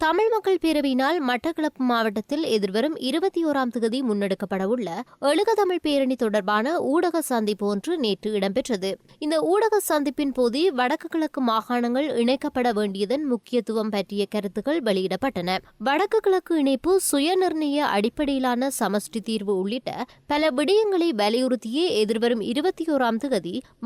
தமிழ் மக்கள் பேரவையினால் மட்டக்களப்பு மாவட்டத்தில் எதிர்வரும் இருபத்தி ஓராம் தேதி முன்னெடுக்கப்படவுள்ள எழுக தமிழ் பேரணி தொடர்பான ஊடக சந்திப்பு ஒன்று நேற்று இடம்பெற்றது. இந்த ஊடக சந்திப்பின் போது வடக்கு கிழக்கு மாகாணங்கள் இணைக்கப்பட வேண்டியதன் முக்கியத்துவம் பற்றிய கருத்துக்கள் வெளியிடப்பட்டன. வடக்கு கிழக்கு இணைப்பு சுயநிர்ணய அடிப்படையிலான சமஷ்டி தீர்வு உள்ளிட்ட பல விடயங்களை வலியுறுத்தியே எதிர்வரும் இருபத்தி ஓராம் தேதி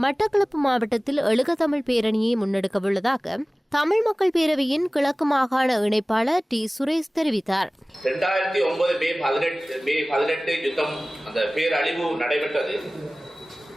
மட்டக்களப்பு மாவட்டத்தில் எழுக தமிழ் பேரணியை முன்னெடுக்கவுள்ளதாக தமிழ் மக்கள் பேரவையின் கிழக்கு மாகாண இணைப்பாளர் டி. சுரேஷ் தெரிவித்தார். ரெண்டாயிரத்தி ஒன்பது மே பதினெட்டு மே பதினெட்டு யுத்தம் அந்த பேரழிவு நடைபெற்றது.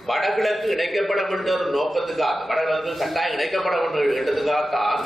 வடகிழக்கு இணைக்கப்பட வேண்டும் ஒரு நோக்கத்துக்காக வடகிழக்கு கட்டாயம் இணைக்கப்பட வேண்டும் என்றதுக்காகத்தான்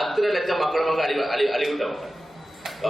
அத்தனை லட்சம் மக்கள் வந்து அழிவு அழி அழிவிட்ட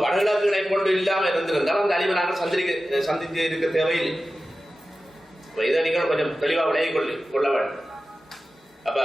வடகிழக்கு இணைப்பொண்டு இல்லாமல் இருந்திருந்தால் அந்த அழிவை நாங்கள் சந்திக்க சந்தித்து இருக்க தேவையில்லை. இப்ப இதை நீங்கள் கொஞ்சம் தெளிவாக விளைய கொள்ள கொள்ள வேண்டும். அப்ப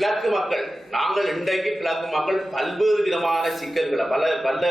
கிழக்கு மக்கள் நாங்கள் இன்றைக்கு கிழக்கு மக்கள் பல்வேறு விதமான சிக்கல்களை பல பல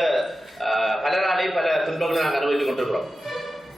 பலராலே பல துன்பங்களை நாங்கள் அனுபவித்துக் கொண்டிருக்கிறோம்.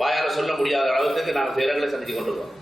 வாயால சொல்ல முடியாத அளவுக்கு நாங்கள் பேரங்களை சந்தித்துக் கொண்டிருக்கிறோம்.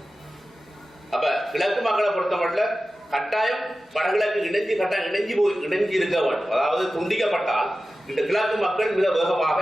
அப்ப கிழக்கு மக்களை பொறுத்தமட்டில் கட்டாயம் வடகிழக்கு இணைஞ்சு கட்டாயம் இணைஞ்சு போய் இணைஞ்சு இருக்க வேண்டும். அதாவது துண்டிக்கப்பட்டால் இந்த கிழக்கு மக்கள் மிக வேகமாக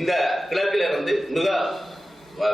இந்த கிழக்கிலிருந்து மிக பல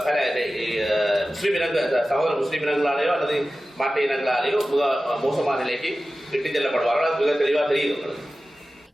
முஸ்லீம் இனங்கள் சகோதர முஸ்லீம் இனங்களாலேயோ அல்லது மற்ற இனங்களாலேயோ மிக மோசமான நிலைக்கு இட்டுச் செல்லப்படுவார்கள் அது மிக தெளிவாக தெரியுது உங்களுக்கு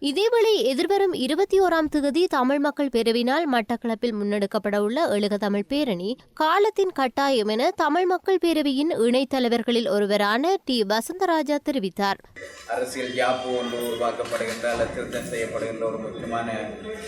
இதேவேளை எதிர்வரும் இருபத்தி ஓராம் தேதி தமிழ் மக்கள் பேரவினால் மட்டக்களப்பில் முன்னெடுக்கப்பட உள்ள எழுக தமிழ் பேரணி காலத்தின் கட்டாயம் என தமிழ் மக்கள் பேரவையின் இணைத் தலைவர்களில் ஒருவரான டி. வசந்தராஜா தெரிவித்தார். அரசியல் யாப்பு ஒன்று உருவாக்கப்படுகின்ற அல்லது திருத்தம் செய்யப்படுகின்ற ஒரு முக்கியமான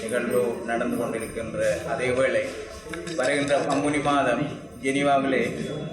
நிகழ்வு நடந்து கொண்டிருக்கின்ற அதேவேளை வருகின்ற பங்குனி மாதம் ஜெனீவாவிலே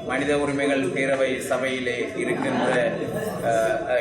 மனித உரிமைகள் பேரவை சபையிலே இருக்கின்ற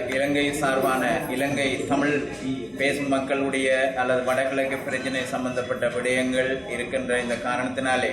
இலங்கை சார்பான இலங்கை தமிழ் பேசும் மக்களுடைய அல்லது வடகிழக்கு பிரச்சனை சம்பந்தப்பட்ட விடயங்கள் இருக்கின்ற இந்த காரணத்தினாலே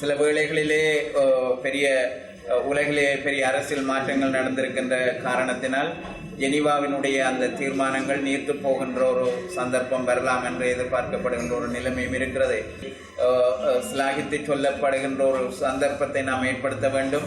சில வேளைகளிலே பெரிய உலகிலே பெரிய அரசியல் மாற்றங்கள் நடந்திருக்கின்ற காரணத்தினால் ஜெனிவாவினுடைய அந்த தீர்மானங்கள் நீர்த்து போகின்ற ஒரு சந்தர்ப்பம் வரலாம் என்று எதிர்பார்க்கப்படுகின்ற ஒரு நிலைமையும் இருக்கிறது. அஹ் சிலாகித்து சொல்லப்படுகின்ற ஒரு சந்தர்ப்பத்தை நாம் ஏற்படுத்த வேண்டும்.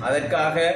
அதற்காக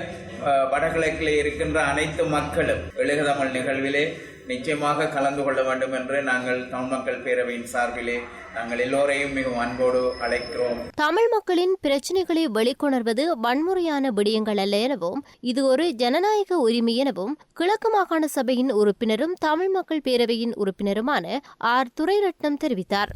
வடகிழக்கில் இருக்கின்ற அனைத்து மக்களும் எழுகதமிழ் நிகழ்விலே நிச்சயமாக கலந்து கொள்ள வேண்டும் என்று நாங்கள் தமிழ் மக்கள் பேரவையின் சார்பிலே நாங்கள் எல்லோரையும் மிகவும் அன்போடு அழைக்கிறோம். தமிழ் மக்களின் பிரச்சினைகளை வெளிக்கொணர்வது வன்முறையான விடயங்கள் அல்ல எனவும் இது ஒரு ஜனநாயக உரிமை எனவும் கிழக்கு மாகாண சபையின் உறுப்பினரும் தமிழ் மக்கள் பேரவையின் உறுப்பினருமான ஆர். துரைரட்னம் தெரிவித்தார்.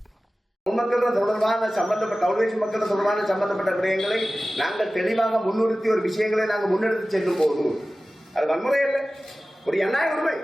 மக்கள் தொடர்பான சம்பந்தப்பட்ட கவுரேஷ் மக்கள் தொடர்பான சம்பந்தப்பட்ட விடயங்களை நாங்கள் தெளிவாக முன்னிறுத்தி ஒரு விஷயங்களை நாங்கள் முன்னெடுத்து செல்லும் போது அது வன்முறை அல்ல ஒரு ஜனநாயக உரிமை.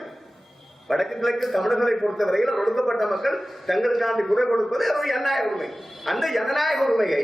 வடக்கு கிழக்கு தமிழர்களை பொறுத்தவரையில் ஒடுக்கப்பட்ட மக்கள் தங்களுக்காண்டி குரல் கொடுப்பது அது ஒரு ஜனநாயக உரிமை. அந்த ஜனநாயக உரிமையை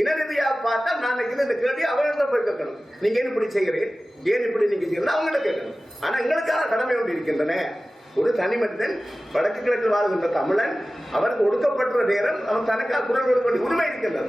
இன ரீதியாக பார்த்தால் நான் இந்த கேள்வி அவர்களிடம் போய் கேட்கணும். நீங்க ஏன் இப்படி செய்கிறேன் ஏன் இப்படி நீங்க செய்யணும் அவங்கள்ட்ட கேட்கணும். ஆனா எங்களுக்கான கடமை ஒன்று இருக்கின்றன. ஒரு தனி மனிதன் வடக்கு கிழக்கில் வாழ்கின்ற தமிழன் அவருக்கு ஒடுக்கப்பட்ட நேரம் அவன் தனக்காக குரல் கொடுக்க வேண்டிய உரிமை இருக்கின்றது.